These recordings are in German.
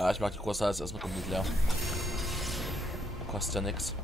Ja, ich mag die Kursals erstmal komplett leer. Kostet ja nix.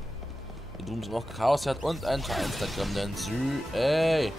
Hier drüben sind noch Chaos hat und ein der Gremlin. Sü, ey.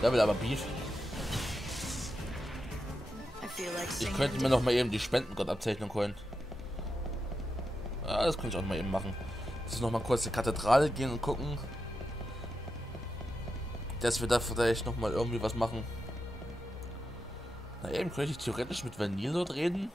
Der will aber Beef. Ich könnte mir noch mal eben die Spendengott-Abzeichnung holen. Ja, das könnte ich auch mal eben machen. Jetzt noch mal kurz die Kathedrale gehen und gucken, dass wir da vielleicht noch mal irgendwie was machen. Na eben, könnte ich theoretisch mit Vanille dort reden?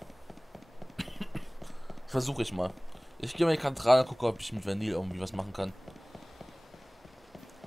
Versuche ich mal. Ich gehe mal in die und gucke, ob ich mit Vanille irgendwie was machen kann.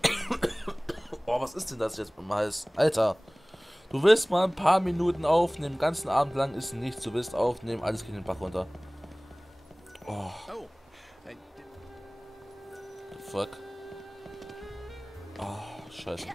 oh, was ist denn das jetzt beim Hals? Alter. Du willst mal ein paar Minuten aufnehmen, den ganzen Abend lang ist nichts. Du willst aufnehmen, alles geht den Bach runter. Oh. The fuck. Oh, scheiße.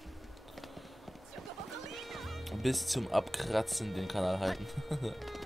Bis zum Abkratzen den Kanal halten.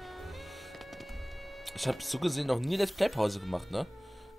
ich habe so gesehen noch nie Let's Play Pause gemacht, ne?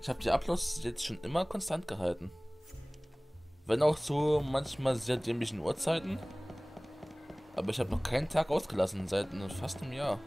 Ich habe die Uploads jetzt schon immer konstant gehalten. Wenn auch so manchmal sehr dämlichen Uhrzeiten. Aber ich habe noch keinen Tag ausgelassen, seit fast einem Jahr.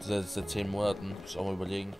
Seit, seit zehn Monaten. Muss ich auch mal überlegen.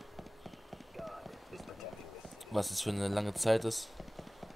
Was es für eine lange Zeit ist.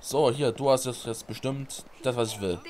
So, hier, du hast jetzt, jetzt bestimmt das, was ich will.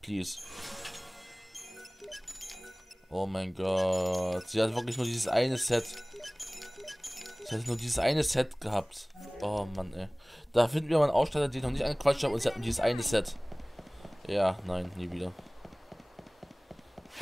Please. Oh mein Gott. Sie hat wirklich nur dieses eine Set. Sie hat nur dieses eine Set gehabt. Oh Mann, ey. Da finden wir mal einen Ausstatter, den ich noch nicht angequatscht habe und sie hatten dieses eine Set. Ja, nein, nie wieder.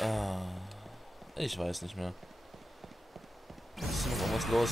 Ah, ich weiß nicht mehr. Ist noch irgendwas los?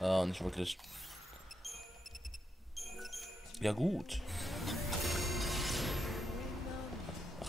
Ah, nicht wirklich. Ja gut.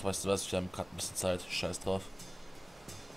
Weißt du was? Wir haben gerade ein bisschen Zeit. Scheiß drauf.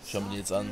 Schauen wir die jetzt an.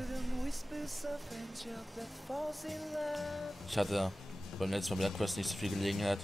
Ich hatte beim letzten Mal mit der Quest nicht so viel Gelegenheit.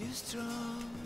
You strong.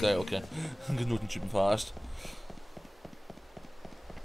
Geil, okay. Genug den Typen verarscht.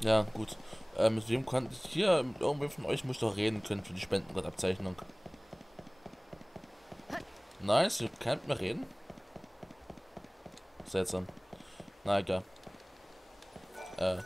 Ja, gut. Äh, mit wem konnte ich hier, mit irgendwem von euch muss doch reden können für die Spendengott-Abzeichnung. Nice, ihr könnt mehr reden. Seltsam. Na egal. Äh.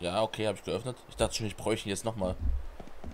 Ja, okay, habe ich geöffnet. Ich dachte schon, ich bräuchte ihn jetzt nochmal.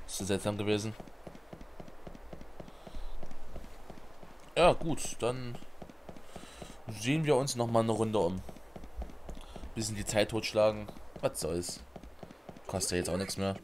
Ist das seltsam gewesen. Ja, gut, dann sehen wir uns noch mal eine Runde um. Bisschen die Zeit totschlagen. Was soll's. Kostet ja jetzt auch nichts mehr.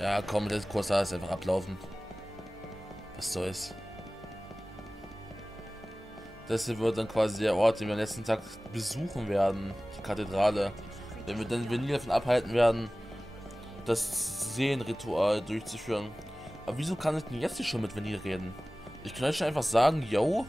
Ja, komm, das Kurs ist einfach ablaufen. Was soll's. Das hier wird dann quasi der Ort, den wir am letzten Tag besuchen werden. Die Kathedrale. Wenn wir dann Vanille davon abhalten werden, das Seenritual durchzuführen. Aber wieso kann ich denn jetzt hier schon mit Vanille reden? Ich kann euch schon einfach sagen, yo,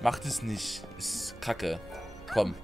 macht es nicht. Ist kacke. Komm.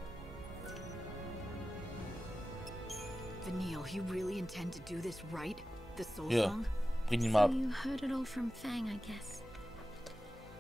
Vanille, you really intend to do this right? The soul ja. song? Bring ihn mal ab. You heard it all from Fang, I guess.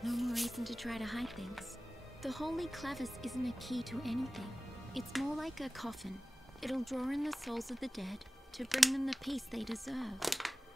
No more reason to try to hide things. The Holy Clevis isn't a key to anything. It's more like a coffin. It'll draw in the souls of the dead to bring them the peace they deserve.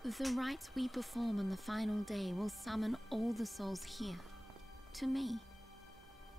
The rites we perform on the final day will summon all the souls here. To me.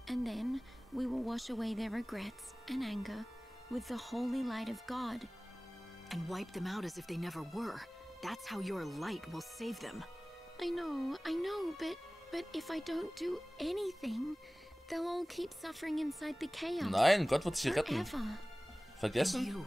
And then we will wash away their regrets and anger with the holy light of God. And wipe them out as if they never were. That's how your light will save them. I know, I know, but but if I don't do anything, they'll all keep suffering inside the chaos. Nein, Gott wird sie retten. Vergessen? You.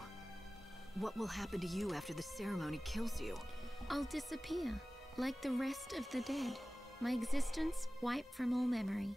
What will happen to you after the ceremony kills you? I'll disappear, like the rest of the dead. My existence wiped from all memory.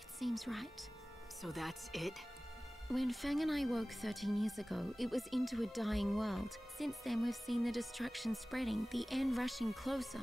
It seems right. So that's it? When Fang and I woke 13 years ago, it was into a dying world. Since then, we've seen the destruction spreading, the end rushing closer.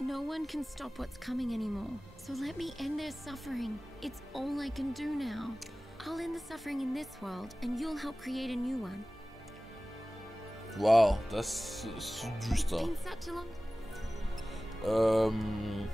No one can stop what's coming anymore. So let me end their suffering. It's all I can do now. I'll end the suffering in this world, and you'll help create a new one. Wow, das ist düster. Ähm.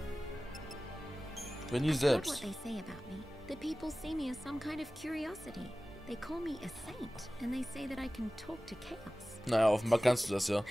Wenn ihr selbst. What they say about me. The people see me as some kind of curiosity. They call me a saint, and they say that I can talk to chaos. Naja, offenbar kannst du das ja.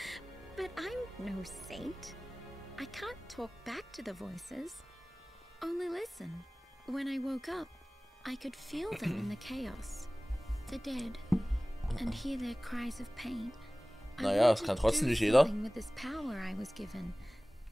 But I'm no saint. I can't talk back to the voices. Only listen. When I woke up, I could feel them in the chaos. The dead. And hear their cries of pain. Naja, das kann trotzdem nicht jeder. With this power I was given.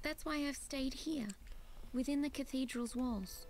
That's why I've stayed here, within the cathedral's walls.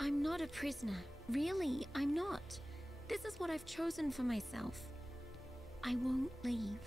I'm not a prisoner. Really, I'm not. This is what I've chosen for myself. I won't leave.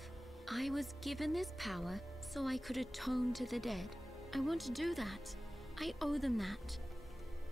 I was given this power so I could atone to the dead. I want to do that. I owe them that.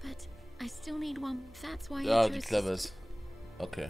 But I still need one. That's why ja, die clever ist. Okay.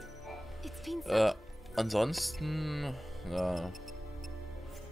Äh, ansonsten, ja,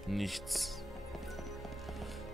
nichts.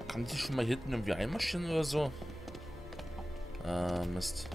Kann die schon mal hinten irgendwie einmarschieren oder so? Ah, Mist.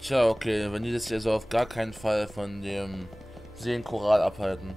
Tja, okay, wenn die das ja so auf gar keinen Fall von dem Seenkoral abhalten.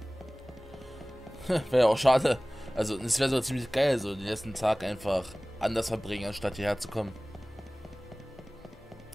wäre ja auch schade. Also, es wäre so ziemlich geil, so den ersten Tag einfach anders verbringen, anstatt hierher zu kommen.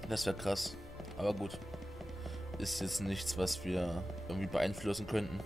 Das wäre krass. Aber gut. Ist jetzt nichts, was wir irgendwie beeinflussen könnten.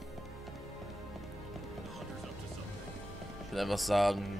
Ich will einfach sagen,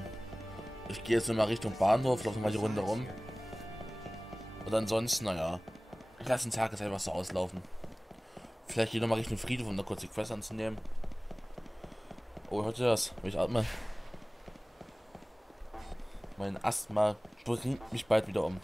ich gehe jetzt nochmal Richtung Bahnhof, laufe nochmal die Runde rum. Und ansonsten, naja, ich lasse den Tag jetzt einfach so auslaufen. Vielleicht gehe nochmal Richtung Friedhof, um da kurz die Quest anzunehmen. Oh, hört ihr das? Ich atme. Mein Asthma bringt mich bald wieder um.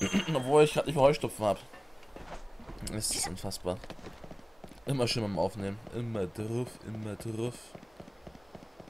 Obwohl ich gerade nicht mehr Heustupfen habe. Es ist unfassbar. Immer schön beim Aufnehmen. Immer drauf, immer drauf.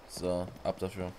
So, ab dafür.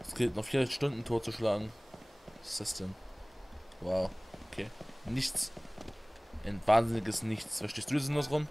Es gilt noch vier Stunden tot zu schlagen. Was ist das denn? Wow, okay. Nichts. Ein wahnsinniges Nichts. Verstehst du das nur rum?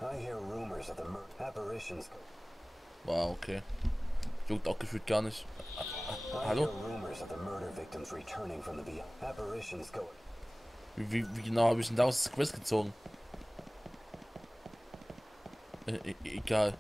Wow, okay. Juckt auch gefühlt gar nicht. Hallo? Wie, wie, wie genau habe ich denn daraus das Quest gezogen? E e egal.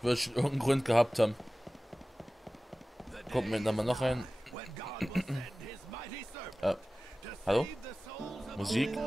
Wird schon irgendeinen Grund gehabt haben. Kommt mir da mal noch ein. äh, hallo? Musik?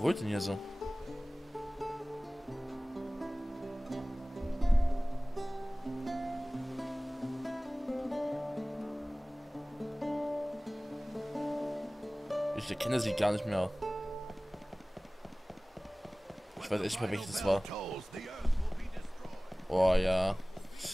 Brüllt denn hier so? Ich erkenne sie gar nicht mehr. Ich weiß echt mehr, welches das war. Oh ja.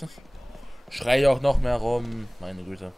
Schrei auch noch mehr rum. Meine Güte.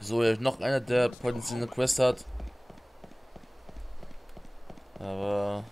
So, noch einer, der potenzielle Quest hat. Aber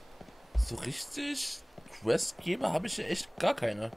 so richtig Questgeber habe ich ja echt gar keine.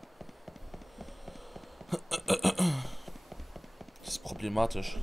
Das ist problematisch.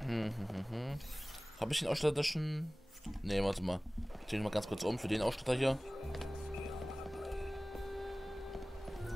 Hm, hm, hm, hm. Habe ich den Ausstatter schon? Ne, warte mal. Ich drehe mal ganz kurz um für den Ausstatter hier.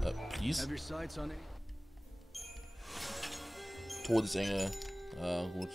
Äh, please. Todesengel. Ja, gut.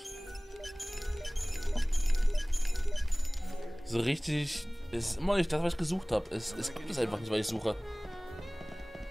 So richtig. Ist immer nicht das, was ich gesucht habe. Es, es gibt es einfach nicht, was ich suche.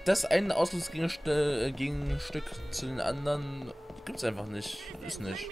Das eine Ausrüstungsgegenstück zu den anderen gibt es einfach nicht. Ist nicht.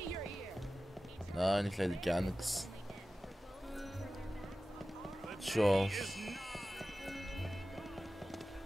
Nein, ich leider gar nichts. Tja.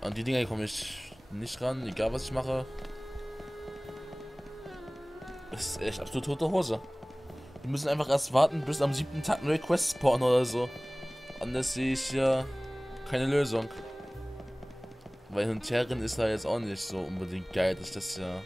An die Dinger komme ich nicht ran, egal was ich mache. Das ist echt absolut tote Hose. Wir müssen einfach erst warten, bis am siebten Tag neue Quests spawnen oder so. Anders sehe ich ja keine Lösung. Weil hin und herren ist da jetzt auch nicht so unbedingt geil, dass ich das ja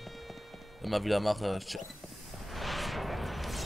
immer wieder mache.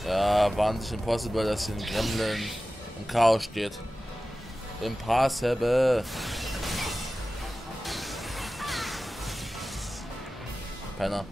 Ja, wahnsinnig impossible, dass hier ein Gremlin im Chaos steht. Impossible. Keiner.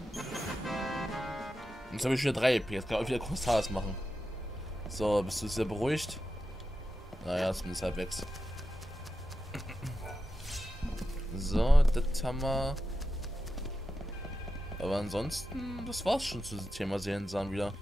Jetzt habe ich wieder 3 EP. Jetzt kann ich auch wieder Großtages machen. So, bist du sehr beruhigt? Naja, zumindest halbwegs. So, das haben wir. Aber ansonsten, das war's schon zu dem Thema Seelensamen wieder.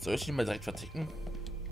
Soll ich die mal direkt verticken?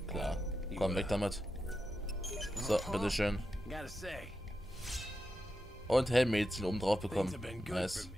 Klar. Komm, weg damit. So, bitteschön. Und Heldenmädchen oben drauf bekommen. Nice.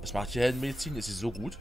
Was macht die Heldenmedizin? Ist sie so gut?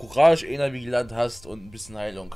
Courage, einer wie Land hast und ein bisschen Heilung.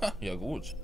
Ha, ja gut.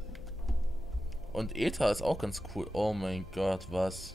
Und Ether ist auch ganz cool. Oh mein Gott, was?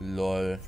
Lol.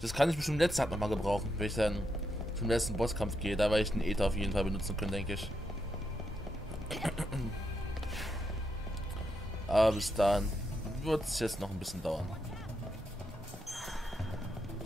Das kann ich bestimmt letzte Zeit nochmal gebrauchen, wenn ich dann zum letzten Bosskampf gehe. Da werde ich den Ether auf jeden Fall benutzen können, denke ich. Aber bis dahin wird es jetzt noch ein bisschen dauern.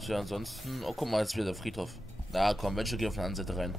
Tja, ansonsten... Oh, guck mal, jetzt wieder der Friedhof. Na komm, welche geht auf der anderen Seite rein?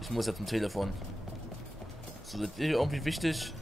Ich muss jetzt zum Telefon. So, seid ihr irgendwie wichtig?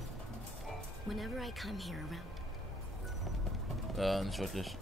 Ja, nicht wirklich.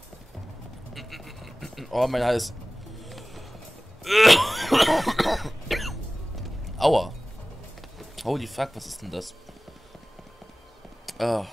Oh, mein Hals. Aua. Holy fuck, was ist denn das? Oh.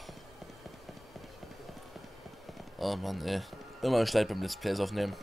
Oh Mann, ey. Immer Schleid beim Let's Plays aufnehmen.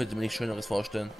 Könnte mir nichts Schöneres vorstellen.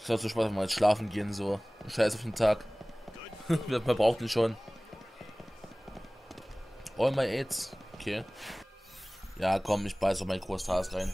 Ich hatte so Spaß, mal schlafen gehen, so. Scheiß auf den Tag. Man braucht ihn schon. All my AIDS. Okay. Ja, komm, ich beiß auf mein Großtas rein.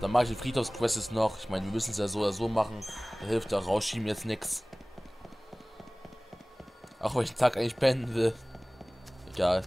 Dann mache ich die Friedhofsquests noch. Ich meine, wir müssen es ja so oder so machen. Da hilft der Rausschieben jetzt nichts. Auch wenn ich den Tag eigentlich beenden will. Egal.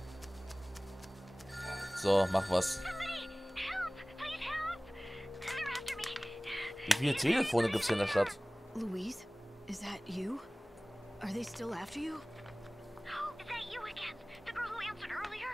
So, mach was. Wie viele Telefone gibt's hier in der Stadt? Louise, is that you? Are they still after you? Who? Is that you, Ken? The girl who answered earlier?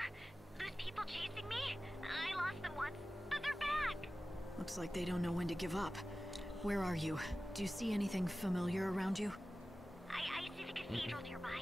Those people chasing me. I lost them once. But they're back. Looks like they don't know when to give up. Where are you? Do you see anything familiar around you? I, I see the cathedral mm-hmm. nearby,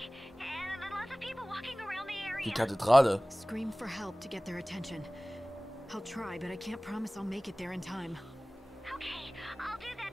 Die Kathedrale. Scream for help to get their attention. I'll try, but I can't promise I'll make it there in time. Okay, I'll do that,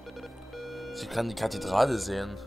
but... Sie kann die Kathedrale sehen.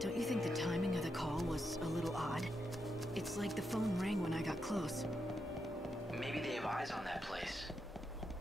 Don't you think the timing of the call was a little odd? It's like the phone rang when I got close. Maybe they have eyes on that place.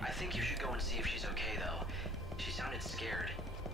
I think you should go and see if she's okay, though. She sounded scared.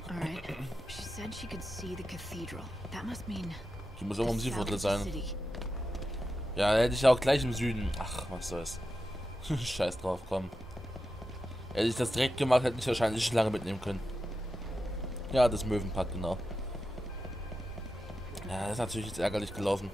Alright. She said she could see the cathedral. That must mean... Die muss irgendwo im Südviertel sein. Ja, hätte ich auch gleich im Süden. Ach, was soll's. Scheiß drauf, komm. Hätte ich das direkt gemacht, hätte ich wahrscheinlich schon lange mitnehmen können. Ja, das Möwenpack, genau. Ja, das ist natürlich jetzt ärgerlich gelaufen.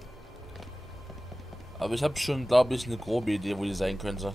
Aber ich habe schon, glaube ich, eine grobe Idee, wo die sein könnte.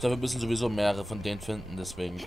Glaube, wir müssen sowieso mehrere von denen finden, deswegen.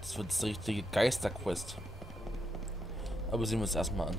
Das wird das richtige Geisterquest. Aber sehen wir uns erstmal an.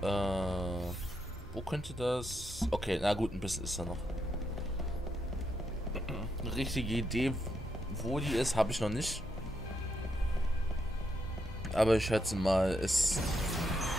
Äh, wo könnte das... Okay, na gut, ein bisschen ist da noch. Eine richtige Idee, wo die ist, habe ich noch nicht. Aber ich schätze mal, es,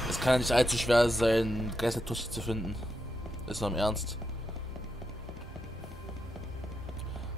es kann nicht allzu schwer sein, Geistertusche zu finden. Ist noch im Ernst.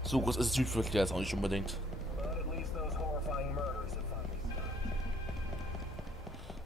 So groß ist Südviertel jetzt auch nicht unbedingt.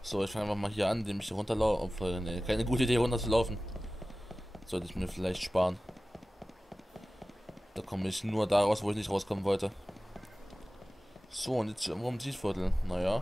So, ich fange einfach mal hier an, indem ich runterlaufe. Nee, keine gute Idee runterzulaufen. Sollte ich mir vielleicht sparen. Da komme ich nur da raus, wo ich nicht rauskommen wollte. So, und jetzt irgendwo im Südviertel. Naja.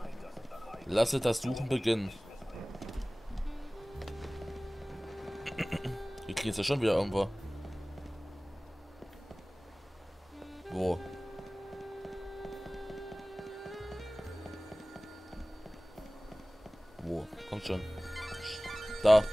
Lasse das Suchen beginnen. Hier kriegst du schon wieder irgendwo. Wo? Wo? Kommt schon. Da.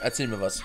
Erzähl mir was.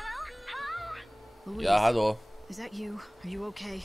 Ja, hallo. Is that you? Are you okay?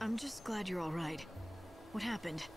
I'm just glad you're all right. What happened?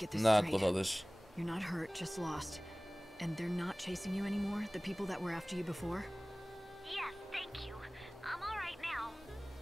get this Not straight. Others. You're not hurt, just lost. And they're not chasing you anymore, the people that were after you before? Yes, thank you. I'm all right now.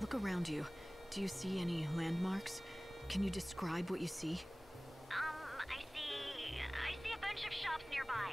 Look around you. Do you see any landmarks? Can you describe what you see? Um, I see... I see a bunch of shops nearby.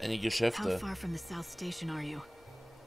Any Geschäfte. How far from the south station are you?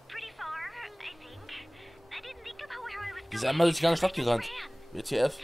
Pretty far, I think. I didn't think about where I was going. Die sind einmal durch die ganze Stadt gerannt. WTF.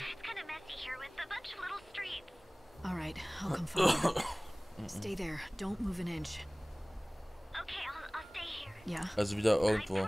Alright, I'll come forward. Stay there. Don't move an inch. Okay, I'll, I'll stay here. Yeah. Also wieder irgendwo.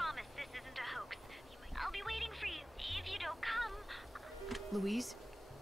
I'll be waiting for you. If you don't come. Louise?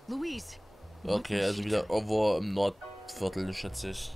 Louise? Okay, also wieder irgendwo im Nordviertel, schätze ich.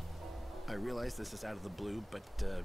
I realize this is out of the blue, but uh,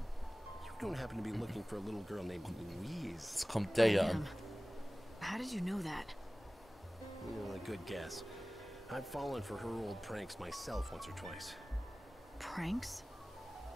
you don't happen to be looking for a little girl named Louise. Jetzt kommt der hier an. How did you know that? Well, a good guess. I've fallen for her old pranks myself once or twice. Pranks?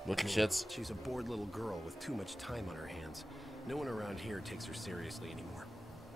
Wirklich shits. She's a bored little girl with too much time on her hands. No one around here takes her seriously anymore.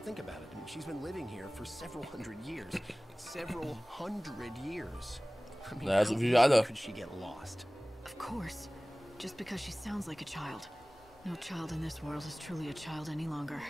Think about it. I mean, she's been living here for several hundred years. several hundred years. I mean, naja, so wie. Could she get lost? Of course. Just because she sounds like a child. No child in this world is truly a child any longer.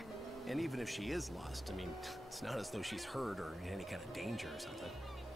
And even if she is lost, I mean, it's not as though she's hurt or in any kind of danger or something.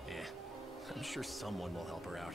Yeah, I'm sure someone will help her out.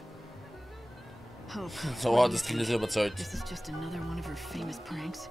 Hope. so hard das Kind ist überzeugt. This is just another one of her famous pranks.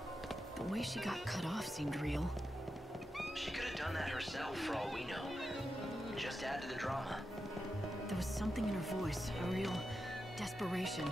The way she got cut off seemed real. She could have done that herself for all we know. Just add to the drama. There was something in her voice, a real desperation.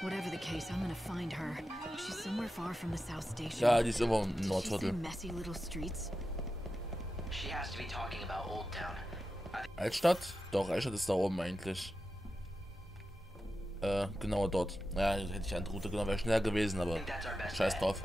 Whatever the case, I'm gonna find her. She's somewhere far from the South Station. Ja, die ist immer im Nordviertel. Messy little streets. She has to be talking about Old Town. Altstadt? Doch, Altstadt ist da oben eigentlich. Äh, genau dort. Naja, hätte ich eine Route genommen, wäre schneller gewesen, aber scheiß drauf.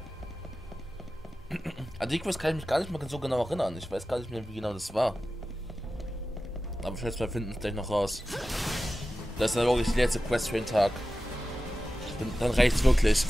An die Quest kann ich mich gar nicht mehr so genau erinnern. Ich weiß gar nicht mehr, wie genau das war. Aber vielleicht wir finden es gleich noch raus. Das ist dann wirklich die letzte Quest für den Tag. Dann, dann reicht's wirklich.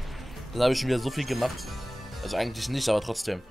dann habe ich schon wieder so viel gemacht. Also eigentlich nicht, aber trotzdem.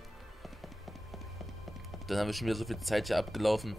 Dann habe ich schon wieder so viel Zeit hier abgelaufen.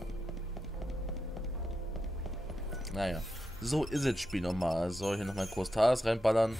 Naja. So ist es Spiel nochmal. So, hier nochmal kurz Tages reinballern.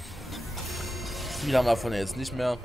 Viel haben wir von jetzt nicht mehr.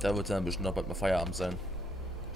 Da wird dann bestimmt noch bald mal Feierabend sein.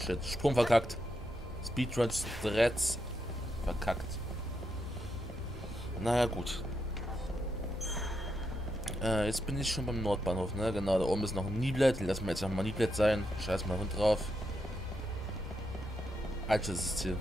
Shit, Sprung verkackt. Speedrun Threads verkackt. Naja, gut. Äh, jetzt bin ich schon beim Nordbahnhof, ne? Genau, da oben ist noch ein Niblet. Lassen wir jetzt nochmal Niblet sein. Scheiß mal Hund drauf. Alter, das Ziel.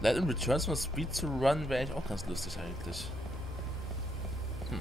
Let in returns from speed to run wäre eigentlich auch ganz lustig eigentlich. Hm.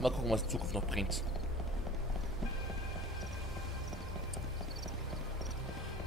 Mal gucken, was die Zukunft noch bringt.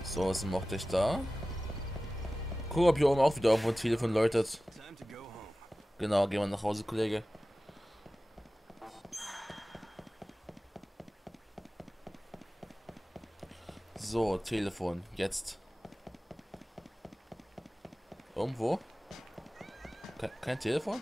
So, was macht ich da? Guck, ob hier oben auch wieder irgendwo ein Telefon läutet. Genau, gehen wir nach Hause, Kollege. So, Telefon, jetzt. Irgendwo? Ke kein Telefon?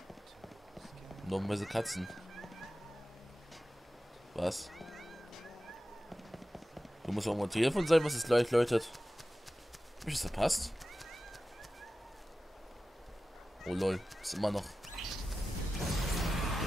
Normalerweise Katzen. Was? Du musst irgendwo ein Telefon sein, was es gleich läutet. Hab ich das verpasst? Oh lol, ist immer noch.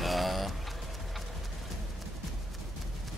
Ja.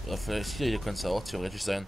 Oder vielleicht hier, hier könnte es ja auch theoretisch sein.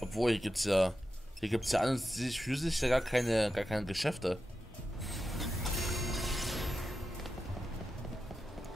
Obwohl, hier gibt es ja... Hier gibt es ja an sich für sich ja gar keine, gar keine Geschäfte.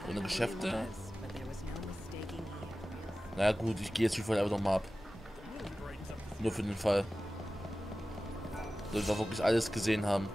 Ohne Geschäfte? Na naja, gut, ich gehe jetzt Fall einfach nochmal ab. Nur für den Fall. Dass wir wirklich alles gesehen haben.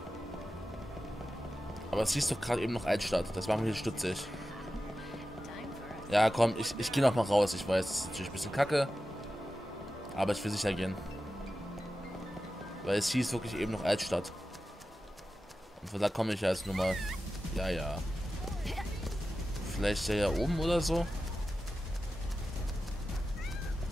Aber es hieß doch gerade eben noch Altstadt. Das war mir stutzig. Ja, komm, ich, ich gehe noch mal raus. Ich weiß, es ist natürlich ein bisschen kacke. Aber ich will sicher gehen. Weil es hieß wirklich eben noch Altstadt. Und von da komme ich ja jetzt nur mal. Ja, ja. Vielleicht ja oben oder so.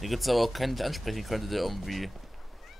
Hier gibt es aber auch keinen, den ich ansprechen könnte, der irgendwie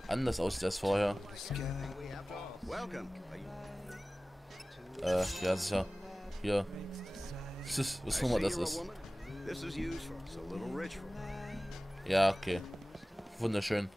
anders aussieht als vorher. Äh, ja, sicher. Hier. Was Nummer das ist. Ja, okay. Wunderschön.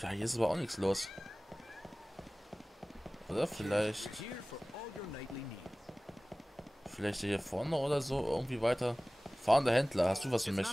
Ja, hier ist aber auch nichts los. Oder vielleicht... Vielleicht hier vorne oder so irgendwie weiter Fahrender Händler, hast du was für mich?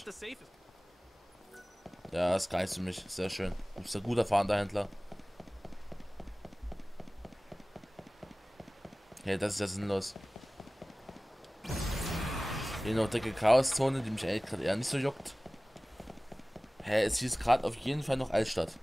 Ja, das geist für mich. Sehr schön. Du bist ein guter fahrender Händler. Hey, das ist ja sinnlos. Hier noch dicke Chaoszone, die mich eigentlich gerade eher nicht so juckt. Hä, es hieß gerade auf jeden Fall noch Altstadt.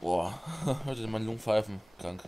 Boah, heute mein Lungenpfeifen. Krank.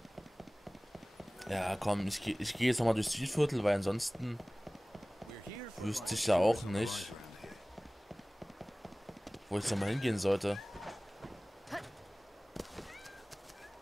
Ja, komm, ich, ich gehe jetzt nochmal durchs Südviertel, weil ansonsten wüsste ich ja auch nicht, wo ich nochmal hingehen sollte.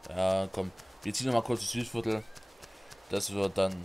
Ja, komm, wir ziehen nochmal kurz durchs Südviertel. Das wird dann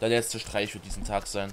der letzte Streich für diesen Tag sein.